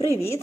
Привіт!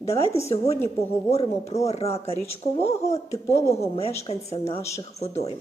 Давайте сьогодні поговоримо про рака річкового типового мешканця наших водойм.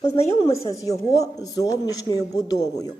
Познайомимося з його зовнішньою будовою.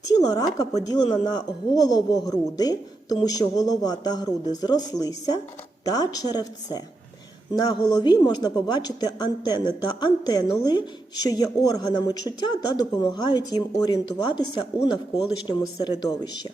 Тіло рака поділено на головогруди, тому що голова та груди зрослися, та черевце. На голові можна побачити антени та антенули, що є органами чуття та допомагають їм орієнтуватися у навколишньому середовищі.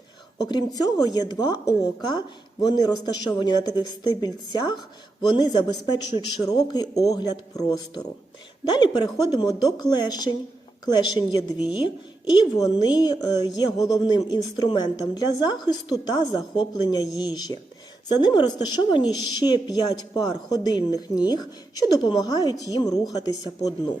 Окрім цього, є два ока, вони розташовані на таких стебільцях, вони забезпечують широкий огляд простору. Далі переходимо до клешень. Клешень є дві, і вони е, є головним інструментом для захисту та захоплення їжі. За ними розташовані ще 5 пар ходильних ніг, що допомагають їм рухатися по дну.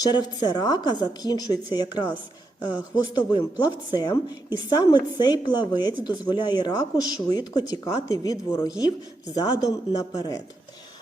Черевце рака закінчується якраз е, хвостовим плавцем, і саме цей плавець дозволяє раку швидко тікати від ворогів задом наперед.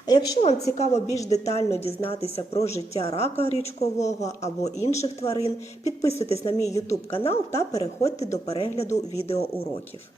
А якщо вам цікаво більш детально дізнатися про життя рака річкового або інших тварин, підписуйтесь на мій YouTube канал та переходьте до перегляду відеоуроків.